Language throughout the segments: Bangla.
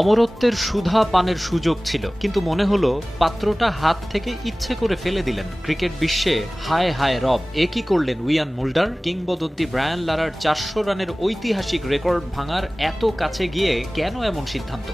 অমরত্বের সুধা পানের সুযোগ ছিল, কিন্তু মনে হলো পাত্রটা হাত থেকে ইচ্ছে করে ফেলে দিলেন। ক্রিকেট বিশ্বে হায় হায় রব, এ কি করলেন উইয়ান মুল্ডার? কিংবদন্তি ব্রায়ান লারার চারশো রানের ঐতিহাসিক রেকর্ড ভাঙার এত কাছে গিয়ে কেন এমন সিদ্ধান্ত?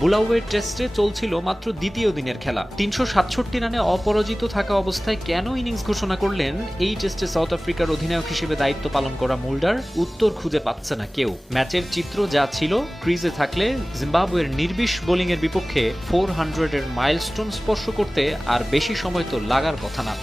বুলাউয়ের টেস্টে চলছিল মাত্র দ্বিতীয় দিনের খেলা। তিনশো সাতষট্টি রানে অপরাজিত থাকা অবস্থায় কেন ইনিংস ঘোষণা করলেন এই টেস্টে সাউথ আফ্রিকার অধিনায়ক হিসেবে দায়িত্ব পালন করা মুল্ডার, উত্তর খুঁজে পাচ্ছে না কেউ। ম্যাচের চিত্র যা ছিল, ক্রিজে থাকলে জিম্বাবুয়ের নির্বিষ বোলিংয়ের বিপক্ষে ফোর হান্ড্রেডের মাইলস্টোন স্পর্শ করতে আর বেশি সময় তো লাগার কথা না।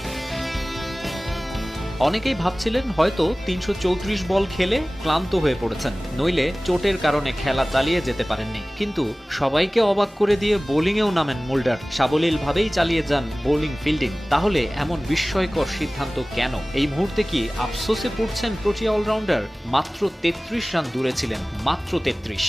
অনেকেই ভাবছিলেন হয়তো তিনশো চৌত্রিশ বল খেলে ক্লান্ত হয়ে পড়েছেন। নইলে চোটের কারণে খেলা চালিয়ে যেতে পারেননি। কিন্তু সবাইকে অবাক করে দিয়ে বোলিংয়েও নামেন মুল্ডার। সাবলীলভাবেই চালিয়ে যান বোলিং ফিল্ডিং। তাহলে এমন বিস্ময়কর সিদ্ধান্ত কেন? এই মুহূর্তে কি আফসোসে পড়ছেন প্রোটি অলরাউন্ডার? মাত্র তেত্রিশ রান দূরে ছিলেন, মাত্র তেত্রিশ।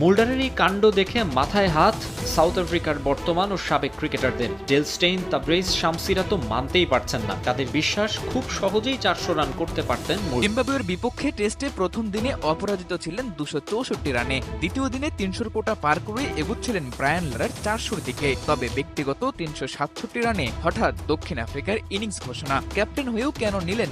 মুল্ডারের এই কাণ্ড দেখে মাথায় হাত, সাউথ আফ্রিকার বর্তমান ও সাবেক ক্রিকেটারদের। ডেলস্টেইন তাব্রেজ শামসিরা তো মানতেই পারছেন না। তাদের বিশ্বাস খুব সহজেই চারশো রান করতে পারতেন। জিম্বাবুয়ের বিপক্ষে টেস্টে প্রথম দিনে অপরাজিত ছিলেন দুশো চৌষট্টি রানে। দ্বিতীয় দিনে তিনশোর কোটা পার করে এগুচ্ছিলেন ব্রায়ান লারার চারশোর দিকে। তবে ব্যক্তিগত তিনশো সাতষট্টি রানে হঠাৎ দক্ষিণ আফ্রিকার ইনিংস ঘোষণা। ক্যাপ্টেন হয়েও কেন নিলেন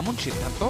এমন সিদ্ধান্ত?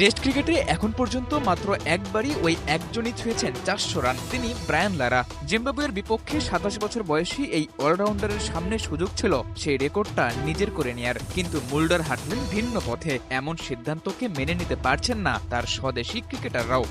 টেস্ট ক্রিকেটে এখন পর্যন্ত মাত্র একবারই ওই একজনই ছুঁয়েছেন চারশো রান। তিনি ব্রায়ান লারা। জিম্বাবুয়ের বিপক্ষে সাতাশ বছর বয়সী এই অলরাউন্ডারের সামনে সুযোগ ছিল, সেই রেকর্ডটা নিজের করে নেয়ার। কিন্তু মুল্ডার হাঁটলেন ভিন্ন পথে। এমন সিদ্ধান্তকে মেনে নিতে পারছেন না তার স্বদেশি ক্রিকেটাররাও।